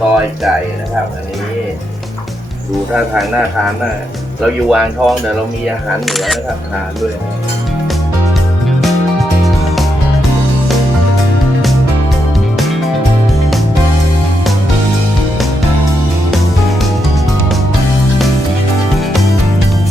ซอยไก่นะครับ อันนี้ ดูท่าทางน่าทานน่าเราอยู่วางทองแต่เรามีอาหารเหนือนะครับทานด้วย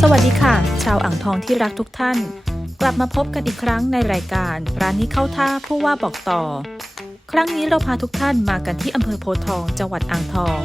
สวัสดีค่ะ ชาวอ่างทองที่รักทุกท่าน กลับมาพบกันอีกครั้งในรายการ ร้านนี้เข้าท่าผู้ว่าบอกต่อ ครั้งนี้เราพาทุกท่านมากันที่อำเภอโพทอง จังหวัดอ่างทอง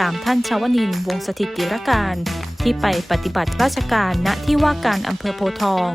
ตามท่านชาวนินวงสถิติรการ ที่ไปปฏิบัติราชการณที่ว่าการอำเภอโพทอง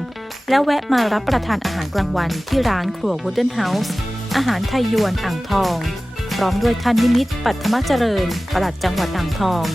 แล้วแวะมารับประทานอาหารกลางวันที่ร้านครัว Wooden House อาหารไทยยวนอ่างทอง พร้อมด้วยท่านนิมิตรปัทมเจริญ ปลัดจังหวัดอ่างทอง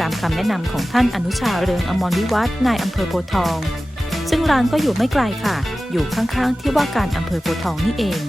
ตามคำแนะนำของท่านอนุชาเรืองอมรวิวัฒนายอำเภอโพทอง ซึ่งร้านก็อยู่ไม่ไกลค่ะ อยู่ข้างๆที่ว่าการอำเภอโพทองนี่เอง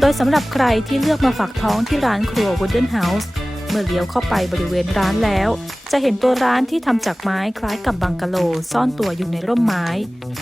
โดยสำหรับใครที่เลือกมาฝากท้องที่ร้านครัว Wooden House เมื่อเลี้ยวเข้าไปบริเวณร้านแล้ว จะเห็นตัวร้านที่ทำจากไม้คล้ายกับบังกะโล ซ่อนตัวอยู่ในร่มไม้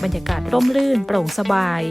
บรรยากาศร่มรื่นโปร่งสบาย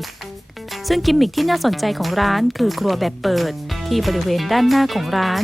ซึ่งกิมมิคที่น่าสนใจของร้านคือครัวแบบเปิด ที่บริเวณด้านหน้าของร้าน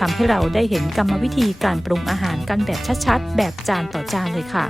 ทำให้เราได้เห็นกรรมวิธีการปรุงอาหารกันแบบชัดๆ แบบจานต่อจานเลยค่ะ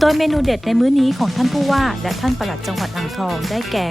โดยเมนูเด็ดในมื้อนี้ของท่านผู้ว่า และท่านปลัดจังหวัดอ่างทองได้แก่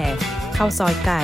ข้าวซอยไก่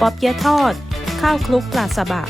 ป๊อบเยะทอด ข้าวคลุกปลาสบะ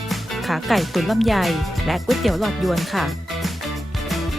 ขาไก่ตุ๋นลำไย และก๋วยเตี๋ยวหลอดยวนค่ะ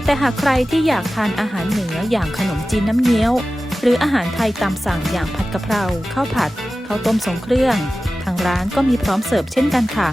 แต่หากใครที่อยากทานอาหารเหนืออย่างขนมจีนน้ำเงี้ยว หรืออาหารไทยตามสั่งอย่างผัดกะเพราข้าวผัดข้าวต้มทรงเครื่อง ทางร้านก็มีพร้อมเสิร์ฟเช่นกันค่ะ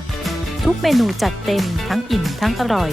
ทุกเมนูจัดเต็มทั้งอิ่มทั้งอร่อย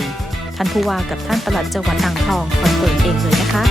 ท่านผู้ว่ากับท่านปลัดจังหวัดอ่างทองคอนเฟิร์มเองเลยนะคะ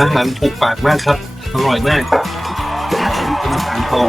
อาหารถูกปากมากครับ อร่อยมากเป็นอาหารทอง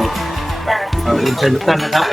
ขอบคุณเชิญทุกท่านนะครับ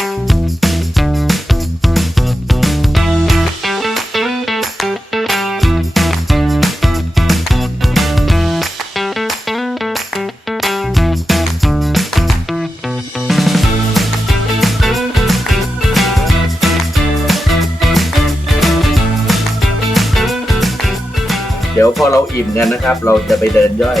อเราอิ่มกันนะครับ เราจะไปเดินย่อย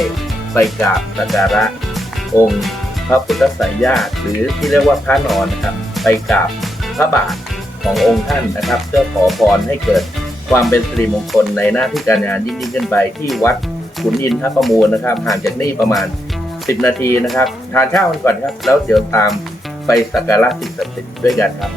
ไปกราบสักการะองค์พระพุทธไสยญาติหรือที่เรียกว่าพระนอนนะครับ ไปกราบพระบาทขององค์ท่านนะครับ เพื่อขอพรให้เกิดความเป็นสิริมงคลในหน้าที่การงานยิ่งยิ่งขึ้นไปที่วัดขุนอินทประมูลนะครับห่างจากนี่ประมาณ 10 นาทีนะครับ ทานข้าวกันก่อนครับ แล้วเดี๋ยวตามไปสักการะสิ่งศักดิ์สิทธิ์ด้วยกันครับ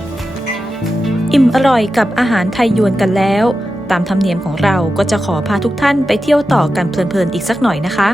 อิ่มอร่อยกับอาหารไทยยวนกันแล้ว ตามธรรมเนียมของเราก็จะขอพาทุกท่านไปเที่ยวต่อกันเพลินๆอีกสักหน่อยนะคะ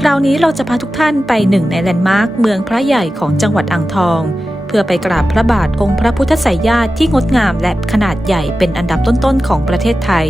คราวนี้เราจะพาทุกท่านไปหนึ่งในแลนด์มาร์คเมืองพระใหญ่ของจังหวัดอ่างทอง เพื่อไปกราบพระบาทองค์พระพุทธไสยญาติที่งดงามและขนาดใหญ่เป็นอันดับต้นๆของประเทศไทย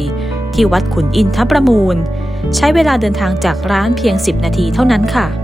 ที่วัดขุนอินทประมูล ใช้เวลาเดินทางจากร้านเพียง 10 นาทีเท่านั้นค่ะโ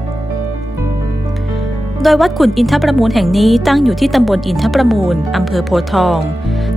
ดยวัดขุนอินทประมูลแห่งนี้ตั้งอยู่ที่ตำบลอินทประมูลอำเภอโพทอง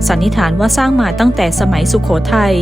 สันนิษฐานว่าสร้างมาตั้งแต่สมัยสุขโขทัย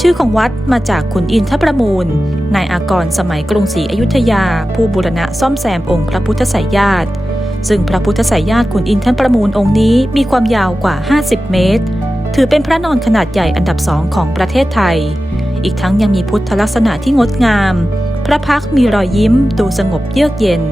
ชื่อของวัดมาจากขุนอินทประมูล นายอากรสมัยกรุงศรีอยุธยา ผู้บูรณะซ่อมแซมองค์พระพุทธไสยญาติ ซึ่งพระพุทธไสยญาติขุนอินทประมูลองค์นี้มีความยาวกว่า 50 เมตร ถือเป็นพระนอนขนาดใหญ่อันดับสองของประเทศไทย อีกทั้งยังมีพุทธลักษณะที่งดงาม พระพักมีรอยยิ้มดูสงบเยือกเย็น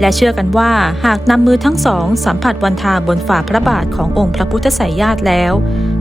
และเชื่อกันว่าหากนำมือทั้งสอง สัมผัสวันทาบนฝ่าพระบาทขององค์พระพุทธไสยญาติแล้ว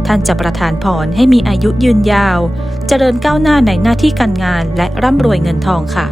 ท่านจะประทานพรให้มีอายุยืนยาว เจริญก้าวหน้าในหน้าที่การงานและร่ำรวยเงินทองค่ะ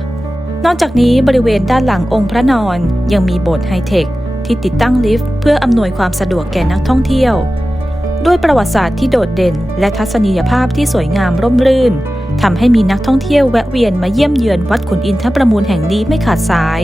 นอกจากนี้บริเวณด้านหลังองค์พระนอนยังมีโบสถ์ไฮเทคที่ติดตั้งลิฟต์เพื่ออำนวยความสะดวกแก่นักท่องเที่ยว ด้วยประวัติศาสตร์ที่โดดเด่น และทัศนียภาพที่สวยงามร่มรื่นทำให้มีนักท่องเที่ยวแวะเวียนมาเยี่ยมเยือนวัดขุนอินทประมูลแห่งนี้ไม่ขาดสาย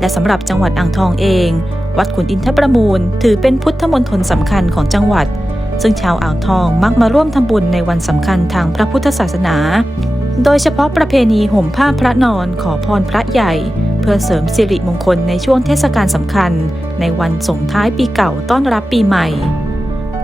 และสำหรับจังหวัดอ่างทองเอง วัดขุนอินทประมูล ถือเป็นพุทธมณฑลสำคัญของจังหวัด ซึ่งชาวอ่างทองมักมาร่วมทำบุญในวันสำคัญทางพระพุทธศาสนา โดยเฉพาะประเพณีห่มผ้าพระนอนขอพรพระใหญ่ เพื่อเสริมสิริมงคลในช่วงเทศกาลสำคัญ ในวันส่งท้ายปีเก่าต้อนรับปีใหม่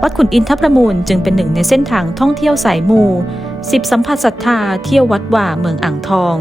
วัดขุนอินทประมูลจึงเป็นหนึ่งในเส้นทางท่องเที่ยวสายมูสิบสัมผัสศรัทธาเที่ยววัดว่าเมืองอ่างทอง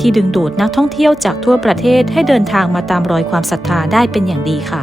ที่ดึงดูดนักท่องเที่ยวจากทั่วประเทศให้เดินทางมาตามรอยความศรัทธาได้เป็นอย่างดีค่ะ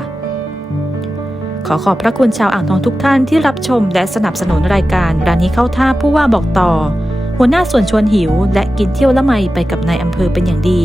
ขอขอบพระคุณชาวอ่างทองทุกท่านที่รับชมและสนับสนุนรายการร้านนี้เข้าท่าผู้ว่าบอกต่อ หัวหน้าส่วนชวนหิว และกินเที่ยวละไมไปกับนายอำเภอเป็นอย่างดี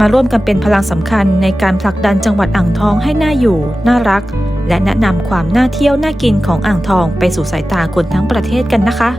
มาร่วมกันเป็นพลังสำคัญในการผลักดันจังหวัดอ่างทองให้น่าอยู่ น่ารัก และแนะนำความน่าเที่ยวน่ากินของอ่างทองไปสู่สายตาคนทั้งประเทศกันนะคะ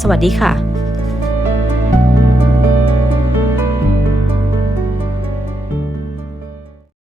สวัสดีค่ะ